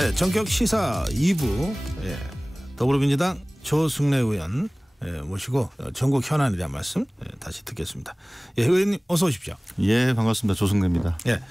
네, 전격 시사 2부 예, 더불어민주당 조승래 의원 예, 모시고 어, 전국 현안에 대한 말씀 예, 다시 듣겠습니다. 예, 의원님 어서 오십시오. 예, 반갑습니다. 조승래입니다. 예,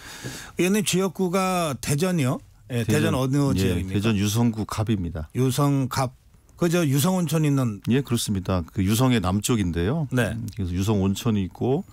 의원님 지역구가 대전이요. 예, 대전, 어느 예, 지역입니까? 대전 유성구 갑입니다. 유성갑 그저 유성 온천 있는 예, 그렇습니다. 그 유성의 남쪽인데요. 네. 음, 그래서 유성 온천이 있고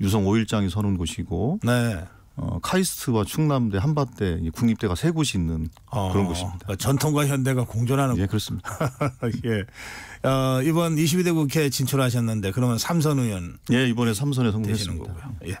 유성 오일장이 서는 곳이고 네 어, 카이스트와 충남대 한밭대 이 국립대가 세 곳이 있는 어, 그런 곳입니다. 어, 전통과 현대가 공존하는 예, 그렇습니다. 예. 어, 이번 22대 국회에 진출하셨는데 그러면 삼선 의원 예, 이번에 삼선에 성공했습니다. 거고요. 예.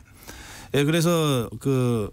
예, 그래서 그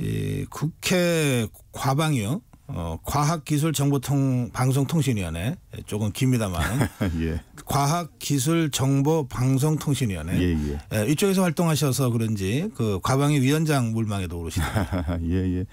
이, 국회 과방이요. 어, 과학기술정보통 방송통신위원회 조금 깁니다만 예, 과학기술정보방송통신위원회 예, 예. 예, 이쪽에서 활동하셔서 그런지 그 과방위 위원장 물망에도 오르시네요. 예, 예.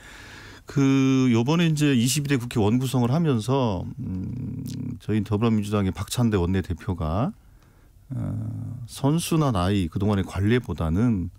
그 요번에 이제 22대 국회 원구성을 하면서 음, 저희 더불어민주당의 박찬대 원내대표가 어, 선수나 나이 그동안의 관례보다는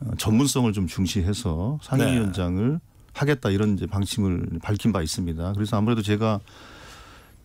어, 전문성을 좀 중시해서 상임위원장을 하겠다 이런 이제 방침을 밝힌 바 있습니다. 그래서 아무래도 제가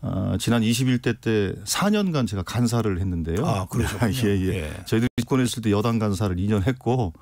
어, 지난 21대 때 4년간 제가 간사를 했는데요. 아, 그러셨군요. 예, 예. 예. 저희들이 집권했을 때 여당 간사를 2년 했고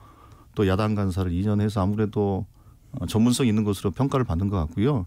또 야당 간사를 2년 해서 아무래도 어, 전문성 있는 것으로 평가를 받는 것 같고요.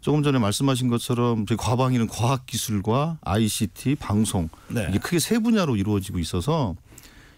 조금 전에 말씀하신 것처럼 저희 과방위는 과학기술과 ICT, 방송 네. 이게 크게 세 분야로 이루어지고 있어서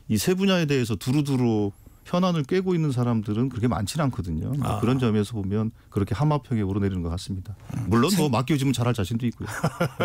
이 세 분야에 대해서 두루두루 현안을 꿰고 있는 사람들은 그렇게 많지는 않거든요. 뭐 아. 그런 점에서 보면 그렇게 하마평에 오르내리는 것 같습니다. 물론 뭐 맡겨주면 잘할 자신도 있고요.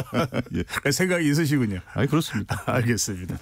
예. 생각이 있으시군요. 아니 그렇습니다. 알겠습니다.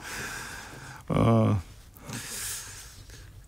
어,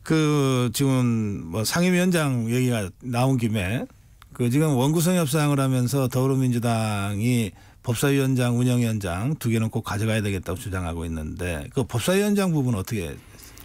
그 지금 뭐 상임위원장 얘기가 나온 김에 그 지금 원구성 협상을 하면서 더불어민주당이 법사위원장, 운영위원장 두 개는 꼭 가져가야 되겠다고 주장하고 있는데 그 법사위원장 부분 어떻게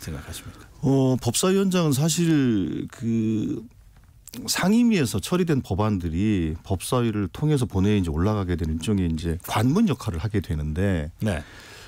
생각하십니까? 어, 법사위원장은 사실 그 상임위에서 처리된 법안들이 법사위를 통해서 본회의에 이제 올라가게 되는 일종의 이제 관문 역할을 하게 되는데 네.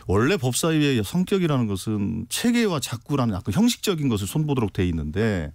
원래 법사위의 성격이라는 것은 체계와 작구라는 약간 형식적인 것을 손보도록 돼 있는데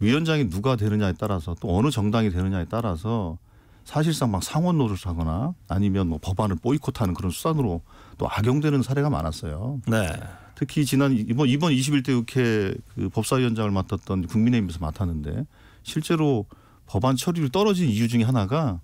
위원장이 누가 되느냐에 따라서 또 어느 정당이 되느냐에 따라서 사실상 막 상원 노릇을 하거나 아니면 뭐 법안을 보이콧하는 그런 수단으로 또 악용되는 사례가 많았어요. 네. 특히 지난 이번 이번 21대 국회 그 법사위원장을 맡았던 국민의힘에서 맡았는데 실제로 법안 처리를 떨어진 이유 중에 하나가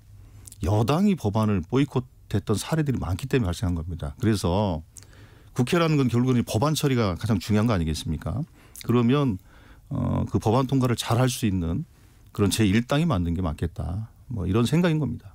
여당이 법안을 보이콧했던 사례들이 많기 때문에 발생한 겁니다. 그래서 국회라는 건 결국은 법안 처리가 가장 중요한 거 아니겠습니까? 그러면 어, 그 법안 통과를 잘 할 수 있는 그런 제 일당이 만든 게 맞겠다. 뭐 이런 생각인 겁니다.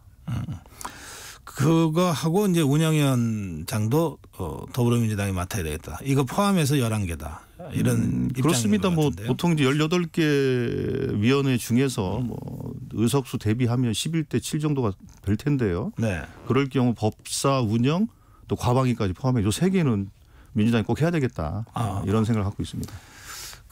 그거 하고 이제 운영위원장도 어, 더불어민주당이 맡아야 되겠다. 이거 포함해서 11개다. 이런 음, 그렇습니다. 것 뭐. 보통 이제 18개 위원회 중에서 뭐 의석수 대비하면 11대 7 정도가 될 텐데요. 네. 그럴 경우 법사 운영 또 과방위까지 포함해 요 세 개는 민주당이 꼭 해야 되겠다. 아. 이런 생각을 갖고 있습니다.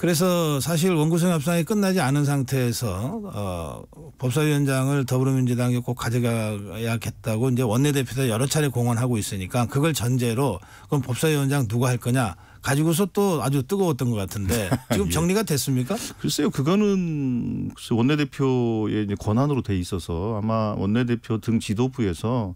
그래서 사실 원구성 협상이 끝나지 않은 상태에서 어, 법사위원장을 더불어민주당이 꼭 가져가야겠다고 이제 원내대표도 여러 차례 공언하고 있으니까 그걸 전제로 그럼 법사위원장 누가 할 거냐 가지고서 또 아주 뜨거웠던 것 같은데 지금 예. 정리가 됐습니까? 글쎄요, 그거는 글쎄 원내대표의 권한으로 돼 있어서 아마 원내대표 등 지도부에서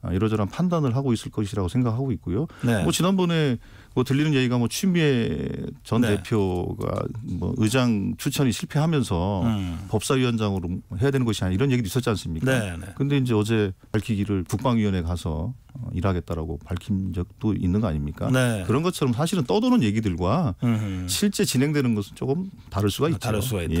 아, 이러저러한 판단을 하고 있을 것이라고 생각하고 있고요. 네. 뭐 지난번에 뭐 들리는 얘기가 뭐 추미애 전 네. 대표가 뭐 의장 추천이 실패하면서 음. 법사위원장으로 해야 되는 것이 아니라 이런 얘기도 있었지 않습니까? 네, 네. 근데 이제 어제 밝히기를 국방위원회 가서 어, 일하겠다라고 밝힌 적도 있는 거 아닙니까? 네. 그런 것처럼 사실은 떠도는 얘기들과 음흠. 실제 진행되는 것은 조금 다를 수가 있죠. 다를 수가 있다. 예,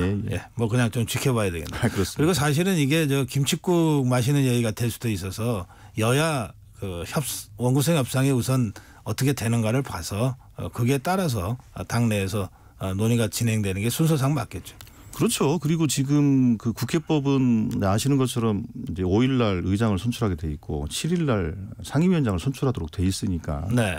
예, 예. 뭐 그냥 좀 지켜봐야 되겠네. 아, 그렇습니다. 그리고 사실은 이게 저 김치국 마시는 얘기가 될 수도 있어서 여야 그 협, 원구성 협상이 우선 어떻게 되는가를 봐서 어, 거기에 따라서 당내에서 어, 논의가 진행되는 게 순서상 맞겠죠. 그렇죠. 그리고 지금 그 국회법은 아시는 것처럼 이제 5일날 의장을 선출하게 돼 있고 7일날 상임위원장을 선출하도록 돼 있으니까 네.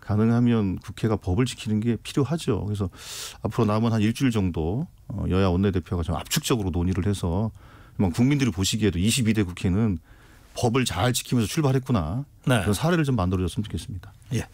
가능하면 국회가 법을 지키는 게 필요하죠. 그래서 앞으로 남은 한 일주일 정도 어, 여야 원내대표가 좀 압축적으로 논의를 해서 뭐 국민들이 보시기에도 22대 국회는 법을 잘 지키면서 출발했구나 네. 그런 사례를 좀 만들어줬으면 좋겠습니다. 예.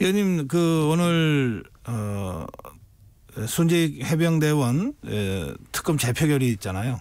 의원님 그 오늘 어 순직 해병대원 에, 특검 재표결이 있잖아요.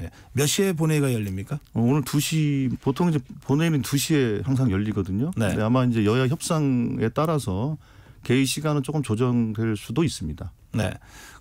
예. 몇 시에 본회의가 열립니까? 어, 오늘 2시 보통 이제 본회의는 2시에 항상 열리거든요. 네. 근데 아마 이제 여야 협상에 따라서 개의 시간은 조금 조정될 수도 있습니다. 네.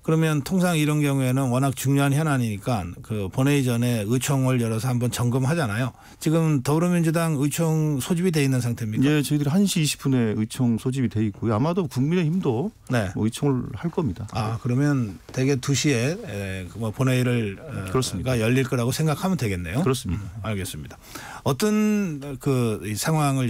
그러면 통상 이런 경우에는 워낙 중요한 현안이니까 그 본회의 전에 의총을 열어서 한번 점검하잖아요. 지금 더불어민주당 의총 소집이 돼 있는 상태입니까? 예, 저희들이 1시 20분에 의총 소집이 돼 있고요. 아마도 국민의힘도 네. 뭐 의총을 할 겁니다. 아 그러면 대개 2시에 에, 그뭐 본회의를 어, 그렇습니다. 가 열릴 거라고 생각하면 되겠네요. 그렇습니다. 알겠습니다. 어떤 그이 상황을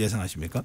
예상하십니까?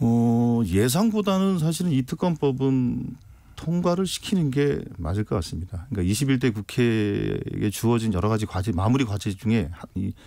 어, 예상보다는 사실은 이 특검법은 통과를 시키는 게 맞을 것 같습니다. 그러니까 21대 국회에 주어진 여러 가지 과제, 마무리 과제 중에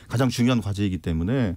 가장 중요한 과제이기 때문에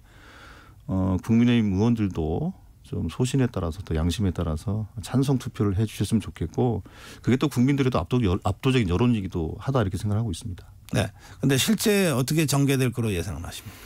어, 국민의힘 의원들도 좀 소신에 따라서 또 양심에 따라서 찬성 투표를 해 주셨으면 좋겠고 그게 또 국민들에도 압도, 압도적인 여론이기도 하다 이렇게 생각하고 있습니다. 네. 근데 실제 어떻게 전개될 거로 예상을 하십니까?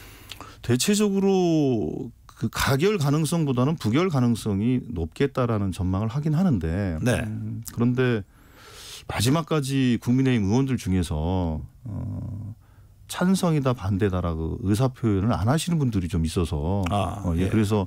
대체적으로 그 가결 가능성보다는 부결 가능성이 높겠다라는 전망을 하긴 하는데 네. 음, 그런데 마지막까지 국민의힘 의원들 중에서 어, 찬성이다 반대다라고 의사 표현을 안 하시는 분들이 좀 있어서 아, 어, 예, 예. 그래서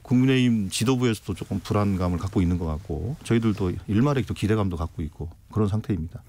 국민의힘 지도부에서도 조금 불안감을 갖고 있는 것 같고 저희들도 일말의 또 기대감도 갖고 있고 그런 상태입니다.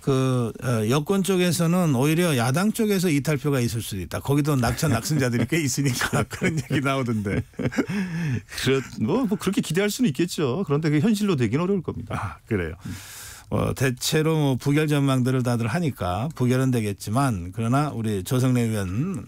그 어, 여권 쪽에서는 오히려 야당 쪽에서 이탈표가 있을 수도 있다. 거기도 낙천 낙승자들이 꽤 있으니까 그런 얘기 나오던데. 그래, 뭐, 뭐 그렇게 기대할 수는 있겠죠. 그런데 그게 현실로 되긴 어려울 겁니다. 아 그래요. 어, 대체로 뭐 부결 전망들을 다들 하니까 부결은 되겠지만 그러나 우리 조성래 의원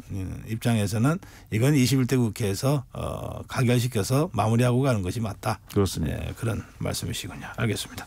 입장에서는 이건 21대 국회에서 어, 가결시켜서 마무리하고 가는 것이 맞다. 그렇습니다. 예, 그런 말씀이시군요. 알겠습니다.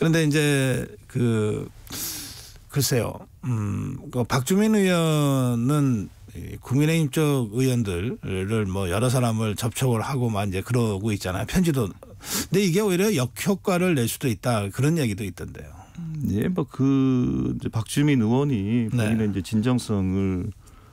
그런데 이제 그 글쎄요, 음, 그 박주민 의원은 이 국민의힘 쪽 의원들을 뭐 여러 사람을 접촉을 하고만 이제 그러고 있잖아요. 편지도. 근데 이게 오히려 역효과를 낼 수도 있다 그런 얘기도 있던데요. 예, 뭐그 박주민 의원이 네. 본인의 이제 진정성을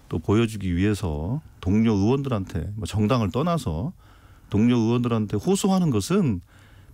또 보여주기 위해서 동료 의원들한테 뭐 정당을 떠나서 동료 의원들한테 호소하는 것은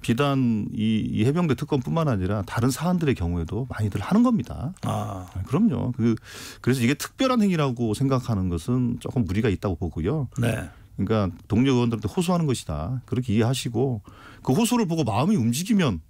비단 이, 이 해병대 특검뿐만 아니라 다른 사안들의 경우에도 많이들 하는 겁니다. 아, 아, 그럼요. 그 그래서 이게 특별한 행위라고 생각하는 것은 조금 무리가 있다고 보고요. 네. 그러니까 동료 의원들한테 호소하는 것이다. 그렇게 이해하시고 그 호소를 보고 마음이 움직이면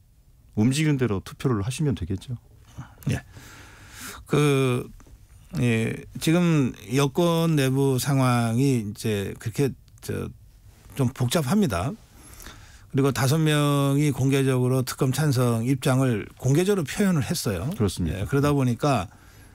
움직이는 대로 투표를 하시면 되겠죠. 그 예, 지금 여권 내부 상황이 이제 그렇게 저 좀 복잡합니다. 그리고 다섯 명이 공개적으로 특검 찬성 입장을 공개적으로 표현을 했어요. 그렇습니다. 예, 그러다 보니까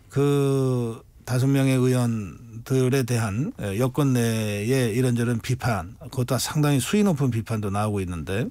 그 다섯 명의 의원들에 대한 예, 여권 내의 이런저런 비판, 그것도 상당히 수위 높은 비판도 나오고 있는데,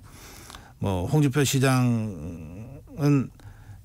뭐 홍준표 시장은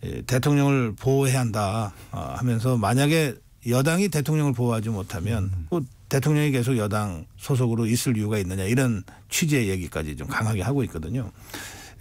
예, 대통령을 보호해야 한다 아, 하면서 만약에 여당이 대통령을 보호하지 못하면 그 대통령이 계속 여당 소속으로 있을 이유가 있느냐 이런 취지의 얘기까지 좀 강하게 하고 있거든요.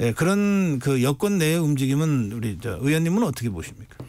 예, 그런 그 여권 내의 움직임은 우리 저 의원님은 어떻게 보십니까?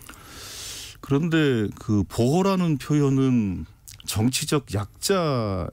그런데 그 보호라는 표현은 정치적 약자한테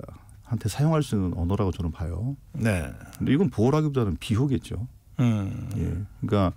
사용할 수 있는 언어라고 저는 봐요. 네. 근데 이건 보호라기보다는 비호겠죠. 음. 예. 그러니까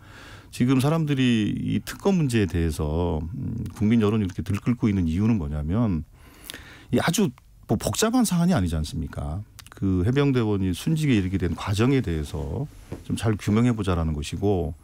지금 사람들이 이 특검 문제에 대해서 음, 국민 여론이 이렇게 들끓고 있는 이유는 뭐냐면 이 아주 뭐 복잡한 사안이 아니지 않습니까? 그 해병대원이 순직에 이르게 된 과정에 대해서 좀 잘 규명해 보자라는 것이고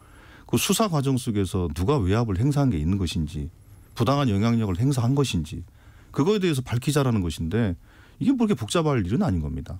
그 수사 과정 속에서 누가 외압을 행사한 게 있는 것인지 부당한 영향력을 행사한 것인지 그거에 대해서 밝히자라는 것인데 이게 뭐 이렇게 복잡할 일은 아닌 겁니다.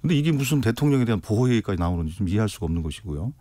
근데 이게 무슨 대통령에 대한 보호 얘기까지 나오는지 좀 이해할 수가 없는 것이고요.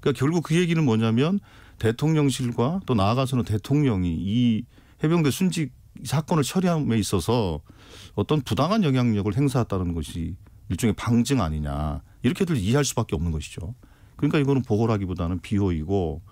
그러니까 결국 그 얘기는 뭐냐면 대통령실과 또 나아가서는 대통령이 이 해병대 순직 사건을 처리함에 있어서 어떤 부당한 영향력을 행사했다는 것이 일종의 방증 아니냐 이렇게들 이해할 수밖에 없는 것이죠. 그러니까 이거는 보호라기보다는 비호이고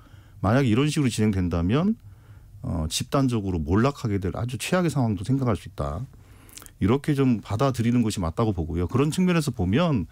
만약에 이런 식으로 진행된다면 어, 집단적으로 몰락하게 될 아주 최악의 상황도 생각할 수 있다. 이렇게 좀 받아들이는 것이 맞다고 보고요. 그런 측면에서 보면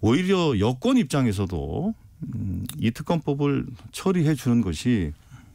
오히려 여권 입장에서도 음, 이 특검법을 처리해 주는 것이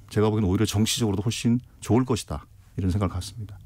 제가 보기에는 오히려 정치적으로도 훨씬 좋을 것이다. 이런 생각을 갖습니다.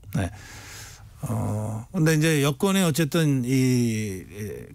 어, 근데 이제 여권에 어쨌든 이,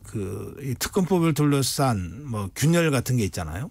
그, 이 특검법을 둘러싼 뭐 균열 같은 게 있잖아요.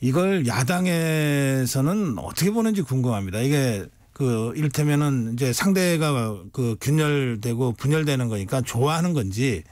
이걸 야당에서는 어떻게 보는지 궁금합니다. 이게 그 이를테면은 이제 상대가 그 균열되고 분열되는 거니까 좋아하는 건지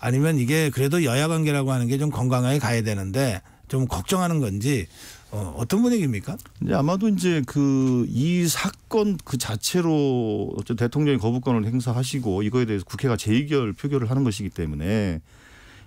아니면 이게 그래도 여야 관계라고 하는 게 좀 건강하게 가야 되는데 좀 걱정하는 건지 어, 어떤 분위기입니까? 이제 아마도 이제 그 이 사건 그 자체로 대통령이 거부권을 행사하시고 이거에 대해서 국회가 재의결 표결을 하는 것이기 때문에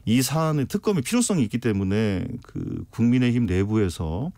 이 사안의 특검의 필요성이 있기 때문에 그 국민의힘 내부에서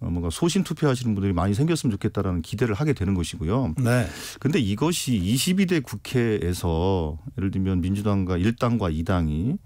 어, 뭔가 소신 투표하시는 분들이 많이 생겼으면 좋겠다라는 기대를 하게 되는 것이고요. 네. 근데 이것이 22대 국회에서 예를 들면 민주당과 1당과 2당이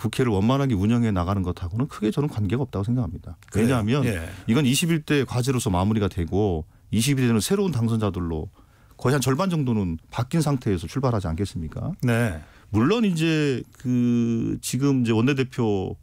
국회를 원만하게 운영해 나가는 것하고는 크게 저는 관계가 없다고 생각합니다. 그래요? 왜냐하면 예. 이건 21대 과제로서 마무리가 되고 22대는 새로운 당선자들로 거의 한 절반 정도는 바뀐 상태에서 출발하지 않겠습니까? 네. 물론 이제 그 지금 이제 원내대표에게는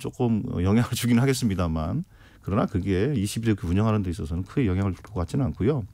조금 영향을 주긴 하겠습니다만 그러나 그게 22대 그 운영하는 데 있어서는 크게 영향을 줄 것 같지는 않고요.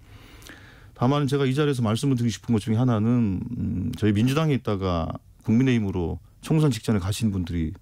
다만 제가 이 자리에서 말씀을 드리고 싶은 것 중에 하나는 음 저희 민주당에 있다가 국민의힘으로 총선 직전에 가신 분들이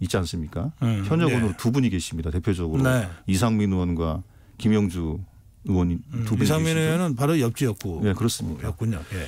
있지 않습니까? 음, 현역원으로 네. 두 분이 계십니다. 대표적으로 네. 이상민 의원과 김영주 의원이 음, 두 분이 이상민 계시죠. 의원은 바로 옆지였고. 네, 그렇습니다. 였군요. 예.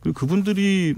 그리고 그분들이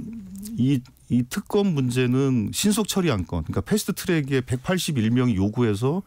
이, 이 특검 문제는 신속 처리 안건, 그러니까 패스트 트랙에 181명이 요구해서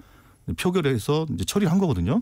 표결해서 이제 처리를 한 거거든요.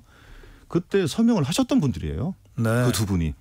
그때 서명을 하셨던 분들이에요. 네. 그 두 분이.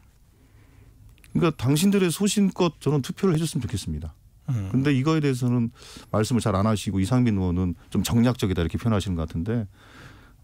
그러니까 당신들의 소신껏 저는 투표를 해줬으면 좋겠습니다. 음. 근데 이거에 대해서는 말씀을 잘 안 하시고 이상민 의원은 좀 정략적이다 이렇게 표현하시는 것 같은데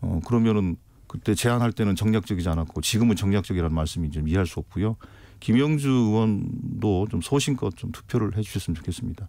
어 그러면은 그때 제안할 때는 정략적이지 않았고 지금은 정략적이라는 말씀이 좀 이해할 수 없고요. 김영주 의원도 좀 소신껏 좀 투표를 해 주셨으면 좋겠습니다.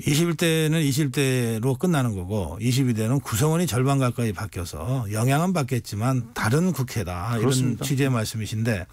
21대는 20대로 끝나는 거고 22대는 구성원이 절반 가까이 바뀌어서 영향은 받겠지만 다른 국회다 이런 그렇습니다. 취지의 말씀이신데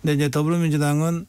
근데 이제 더불어민주당은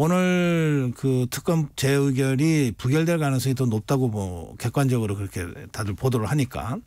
오늘 그 특검 재의결이 부결될 가능성이 더 높다고 뭐 객관적으로 그렇게 다들 보도를 하니까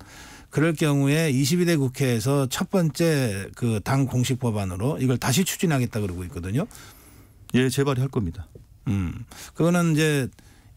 그럴 경우에 22대 국회에서 첫 번째 그 당 공식 법안으로 이걸 다시 추진하겠다 그러고 있거든요. 예, 재발이 할 겁니다. 음. 그거는 이제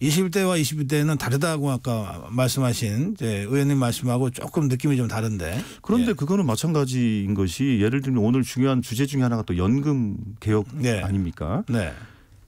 21대와 22대는 다르다고 아까 말씀하신 이제 의원님 말씀하고 조금 느낌이 좀 다른데. 그런데 예. 그거는 마찬가지인 것이 예를 들면 오늘 중요한 주제 중에 하나가 또 연금 개혁 네. 아닙니까? 네.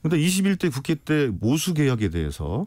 근데 21대 국회 때 모수 개혁에 대해서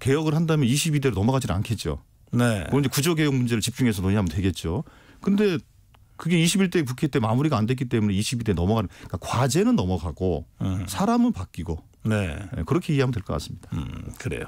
개혁을 한다면 22대로 넘어가지는 않겠죠. 네. 그건 이제 구조 개혁 문제를 집중해서 논의하면 되겠죠. 근데 그게 21대 국회 때 마무리가 안 됐기 때문에 22대 넘어가는 그러니까 과제는 넘어가고 음. 사람은 바뀌고 네. 예, 그렇게 이해하면 될 것 같습니다. 음, 그래요.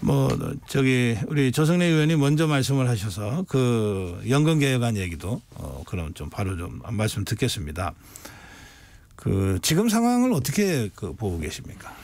뭐 저기 우리 조성래 의원이 먼저 말씀을 하셔서 그 연금 개혁안 얘기도 어 그럼 좀 바로 좀 말씀 듣겠습니다. 그 지금 상황을 어떻게 그 보고 계십니까?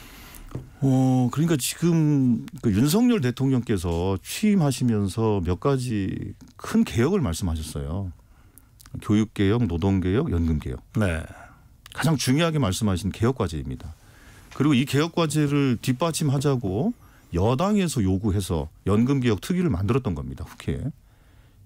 어 그러니까 지금 그 윤석열 대통령께서 취임하시면서 몇 가지 큰 개혁을 말씀하셨어요. 교육 개혁, 노동 개혁, 연금 개혁. 네. 가장 중요하게 말씀하신 개혁 과제입니다. 그리고 이 개혁 과제를 뒷받침하자고 여당에서 요구해서 연금 개혁 특위를 만들었던 겁니다. 국회에.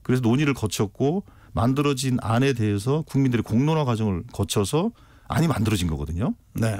그래서 논의를 거쳤고 만들어진 안에 대해서 국민들의 공론화 과정을 거쳐서 안이 만들어진 거거든요. 네.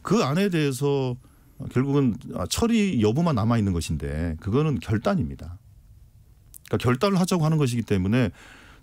그 안에 대해서 결국은 처리 여부만 남아 있는 것인데 그거는 결단입니다. 그러니까 결단을 하자고 하는 것이기 때문에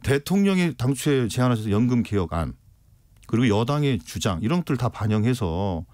대통령이 당초에 제안하셔서 연금 개혁안 그리고 여당의 주장 이런 것들 다 반영해서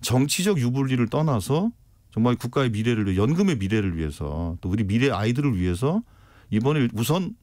정치적 유불리를 떠나서 정말 국가의 미래를 위해 연금의 미래를 위해서 또 우리 미래 아이들을 위해서 이번에 우선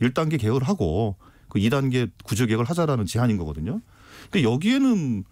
1단계 개혁을 하고 그 2단계 구조 개혁을 하자라는 제안인 거거든요. 근데 여기에는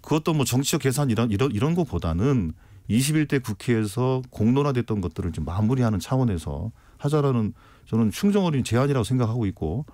그 어떤 뭐 정치적 계산 이런 이런 이런 것보다는 21대 국회에서 공론화됐던 것들을 좀 마무리하는 차원에서 하자라는 저는 충정 어린 제안이라고 생각하고 있고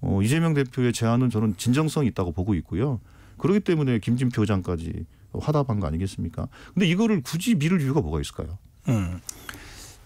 어, 이재명 대표의 제안은 저는 진정성이 있다고 보고 있고요. 그렇기 때문에 김진표 장까지 화답한 거 아니겠습니까? 근데 이거를 굳이 미룰 이유가 뭐가 있을까요? 음.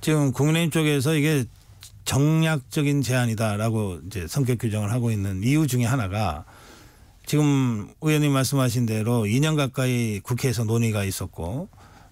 지금 국민의힘 쪽에서 이게 정략적인 제안이다라고 이제 성격 규정을 하고 있는 이유 중에 하나가 지금 의원님 말씀하신 대로 2년 가까이 국회에서 논의가 있었고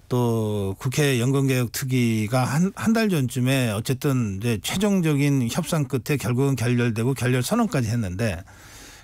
또 국회 연금개혁 특위가 한 한 달 전쯤에 어쨌든 이제 최종적인 협상 끝에 결국은 결렬되고 결렬 선언까지 했는데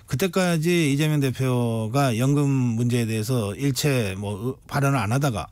그때까지 이재명 대표가 연금 문제에 대해서 일체 뭐 발언을 안 하다가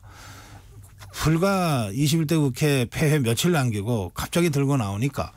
불과 21대 국회 폐회 며칠 남기고 갑자기 들고 나오니까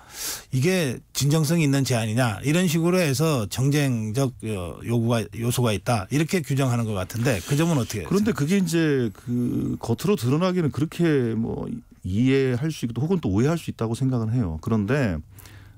이게 진정성이 있는 제안이냐 이런 식으로 해서 정쟁적 어, 요구가 요소가 있다 이렇게 규정하는 것 같은데 그 점은 어떻게 그런데 그게 이제 그 겉으로 드러나기는 그렇게 뭐 이해할 수 있고 혹은 또 오해할 수 있다고 생각은 해요. 그런데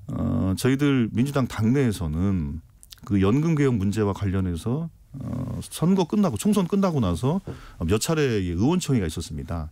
어 저희들 민주당 당내에서는 그 연금 개혁 문제와 관련해서 어 선거 끝나고 총선 끝나고 나서 몇 차례 의원총회가 있었습니다.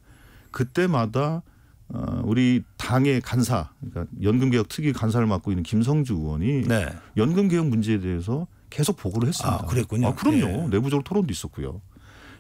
그때마다 어 우리 당의 간사 그러니까 연금 개혁 특위 간사를 맡고 있는 김성주 의원이 네. 연금 개혁 문제에 대해서 계속 보고를 했습니다. 아, 그랬군요. 아, 그럼요. 예. 내부적으로 토론도 있었고요.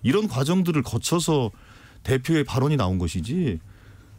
이런 과정들을 거쳐서 대표의 발언이 나온 것이지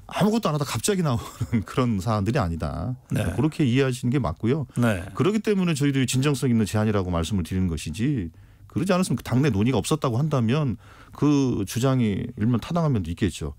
아무것도 안 하다 갑자기 나오는 그런 사안들이 아니다. 네. 그렇게 이해하시는 게 맞고요. 네. 그렇기 때문에 저희들이 진정성 있는 제안이라고 말씀을 드리는 것이지 그러지 않았으면 그 당내 논의가 없었다고 한다면 그 주장이 일면 타당한 면도 있겠죠.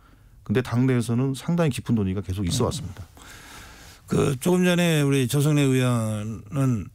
근데 당내에서는 상당히 깊은 논의가 계속 있어 왔습니다. 그 조금 전에 우리 조성래 의원은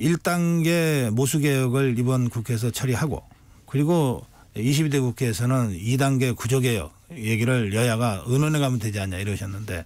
1단계 모수 개혁을 이번 국회에서 처리하고 그리고 22대 국회에서는 2단계 구조 개혁 얘기를 여야가 의논해 가면 되지 않냐 이러셨는데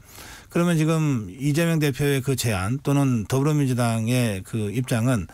그러면 지금 이재명 대표의 그 제안 또는 더불어민주당의 그 입장은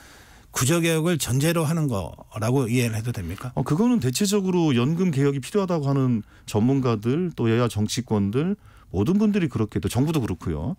구조 개혁을 전제로 하는 거라고 이해를 해도 됩니까? 어, 그거는 대체적으로 연금 개혁이 필요하다고 하는 전문가들 또 여야 정치권들 모든 분들이 그렇게 또 정부도 그렇고요.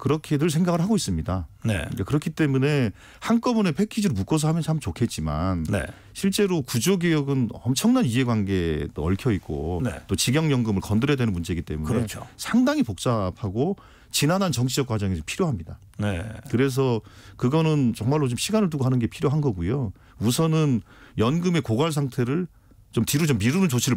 그렇게들 생각을 하고 있습니다. 네. 이제 그렇기 때문에 한꺼번에 패키지로 묶어서 하면 참 좋겠지만 네. 실제로 구조 개혁은 엄청난 이해관계도 얽혀 있고 네. 또 직영연금을 건드려야 되는 문제이기 때문에 그렇죠. 상당히 복잡하고 지난한 정치적 과정이 필요합니다. 네. 그래서 그거는 정말로 좀 시간을 두고 하는 게 필요한 거고요. 우선은 연금의 고갈 상태를 좀 뒤로 좀 미루는 조치를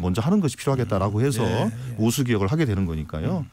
먼저 하는 것이 필요하겠다라고 해서 예, 예. 오수 개혁을 하게 되는 거니까요.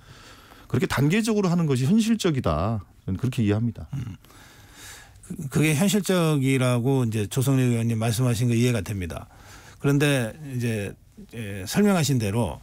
그렇게 단계적으로 하는 것이 현실적이다. 저는 그렇게 이해합니다. 그게 현실적이라고 이제 조성래 의원님 말씀하신 거 이해가 됩니다. 그런데 이제 예, 설명하신 대로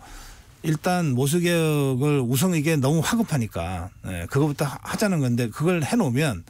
일단 모수 개혁을 우선 이게 너무 화급하니까 예, 그거부터 하- 하자는 건데 그걸 해놓으면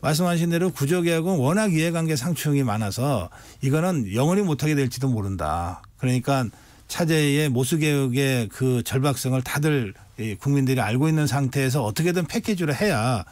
말씀하신 대로 구조 개혁은 워낙 이해관계 상충이 많아서 이거는 영원히 못하게 될지도 모른다. 그러니까 차제의 모수 개혁의 그 절박성을 다들 이 국민들이 알고 있는 상태에서 어떻게든 패키지로 해야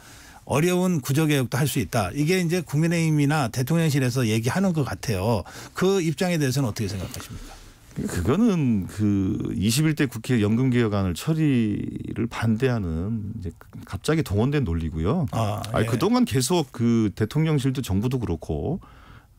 어려운 구조개혁도 할 수 있다. 이게 이제 국민의힘이나 대통령실에서 얘기하는 것 같아요. 그 입장에 대해서는 어떻게 생각하십니까? 그거는 그 21대 국회 연금 개혁안을 처리를 반대하는 이제 갑자기 동원된 논리고요. 아, 아니, 예. 그동안 계속 그 대통령실도 정부도 그렇고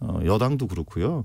어, 여당도 그렇고요.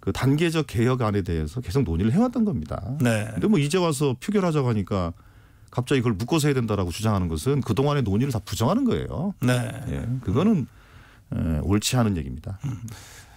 그 단계적 개혁안에 대해서 계속 논의를 해왔던 겁니다. 네. 근데 뭐 이제 와서 표결하자고 하니까 갑자기 그걸 묶어서 해야 된다라고 주장하는 것은 그동안의 논의를 다 부정하는 거예요. 네. 예. 그거는 에, 옳지 않은 얘기입니다.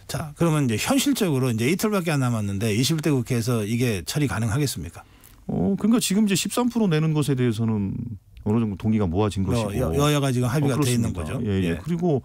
자, 그러면 이제 현실적으로 이제 이틀밖에 안 남았는데 21대 국회에서 이게 처리 가능하겠습니까? 어, 그러니까 지금 이제 13% 내는 것에 대해서는 어느 정도 동의가 모아진 것이고 여, 여- 여야가 지금 합의가 어, 돼 있는. 거죠. 예, 예. 그리고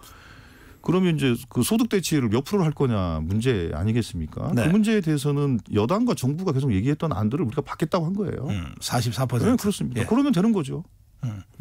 그러면 이제 그 소득 대체율을 몇 프로를 할 거냐 문제 아니겠습니까? 네. 그 문제에 대해서는 여당과 정부가 계속 얘기했던 안들을 우리가 받겠다고 한 거예요. 음, 44%. 네, 그렇습니다. 예. 그러면 되는 거죠.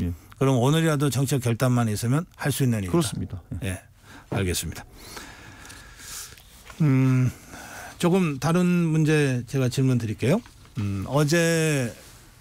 예, 그럼 오늘이라도 정책 결단만 있으면 할 수 있는 일이다. 그렇습니다. 예. 예, 알겠습니다. 음, 조금 다른 문제 제가 질문 드릴게요. 음, 어제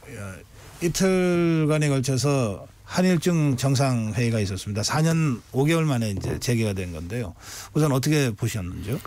어, 이틀간에 걸쳐서 한일중 정상회의가 있었습니다. 4년 5개월 만에 이제 재개가 된 건데요. 우선 어떻게 보셨는지요?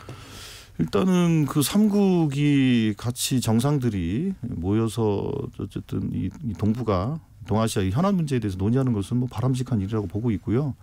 일단은 그 삼국이 같이 정상들이 모여서 어쨌든 이, 이 동북아 동아시아 이 현안 문제에 대해서 논의하는 것은 뭐 바람직한 일이라고 보고 있고요.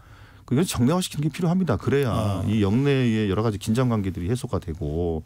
그건 정례화시키는 게 필요합니다. 그래야 아. 이 영내의 여러 가지 긴장 관계들이 해소가 되고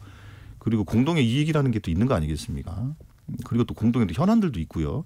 그리고 공동의 이익이라는 게 또 있는 거 아니겠습니까? 그리고 또 공동의 또 현안들도 있고요.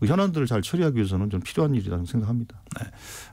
그 현안들을 잘 처리하기 위해서는 좀 필요한 일이라고 생각합니다.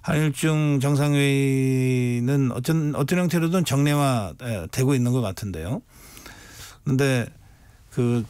한일중 정상회의는 어떤 어떤 형태로든 정례화 에, 되고 있는 것 같은데요. 그런데 그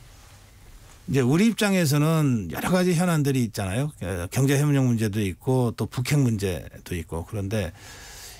이제 우리 입장에서는 여러 가지 현안들이 있잖아요. 에, 경제 협력 문제도 있고 또 북핵 문제도 있고 그런데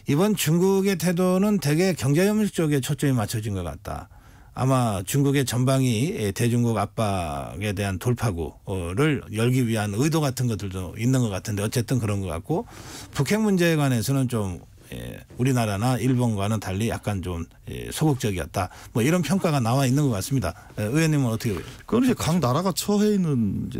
이번 중국의 태도는 대개 경제 협력 쪽에 초점이 맞춰진 것 같다. 아마 중국의 전방위 대중국 압박에 대한 돌파구를 열기 위한 의도 같은 것들도 있는 것 같은데 어쨌든 그런 것 같고 북핵 문제에 관해서는 좀 예, 우리나라나 일본과는 달리 약간 좀 예, 소극적이었다. 뭐 이런 평가가 나와 있는 것 같습니다. 예, 의원님은 어떻게 그건 이제 각 나라가 처해 있는 이제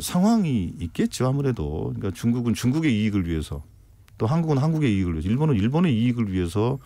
상황이 있겠죠 아무래도 그러니까 중국은 중국의 이익을 위해서 또 한국은 한국의 이익을 위해서 일본은 일본의 이익을 위해서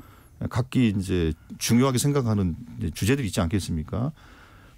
각기 이제 중요하게 생각하는 이제 주제들이 있지 않겠습니까?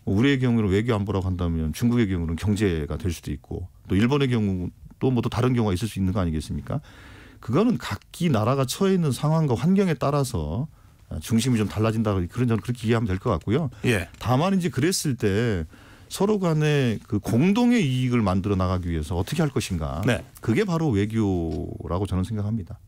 뭐 우리의 경우는 외교 안보라고 한다면 중국의 경우는 경제가 될 수도 있고 또 일본의 경우 또뭐또 다른 경우가 있을 수 있는 거 아니겠습니까? 그거는 각기 나라가 처해 있는 상황과 환경에 따라서 중심이 좀 달라진다 그런 저는 그렇게 이해하면 될 것 같고요. 예. 다만 이제 그랬을 때 서로 간에 그 공동의 이익을 만들어 나가기 위해서 어떻게 할 것인가. 네. 그게 바로 외교라고 저는 생각합니다.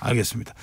알겠습니다.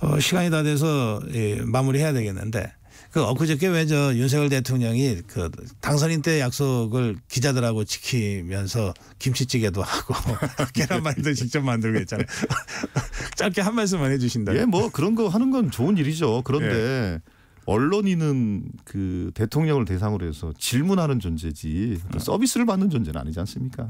어, 시간이 다 돼서 예, 마무리해야 되겠는데 그 엊그저께 왜 저 윤석열 대통령이 그 당선인 때 약속을 기자들하고 지키면서 김치찌개도 하고 계란말이도 직접 만들고 했잖아요. 짧게 한 말씀만 해주신다면. 예, 뭐 그런 거 하는 건 좋은 일이죠. 그런데 예. 언론인은 그 대통령을 대상으로 해서 질문하는 존재지 서비스를 받는 존재는 아니지 않습니까?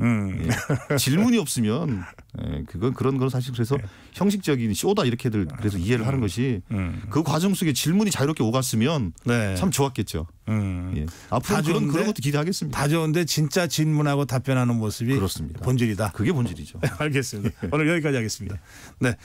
음. 예. 질문이 없으면 예, 그건 그런 건 사실 그래서 형식적인 쇼다 이렇게들 그래서 이해를 하는 것이 음. 그 과정 속에 질문이 자유롭게 오갔으면 네. 참 좋았겠죠. 음. 예. 앞으로 다 그런 그런 것도 기대하겠습니다. 다 좋은데 진짜 질문하고 답변하는 모습이 그렇습니다. 본질이다. 그게 본질이죠. 알겠습니다. 오늘 여기까지 하겠습니다. 네.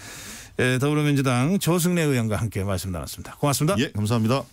예, 더불어민주당 조승래 의원과 함께 말씀 나눴습니다. 고맙습니다. 예, 감사합니다.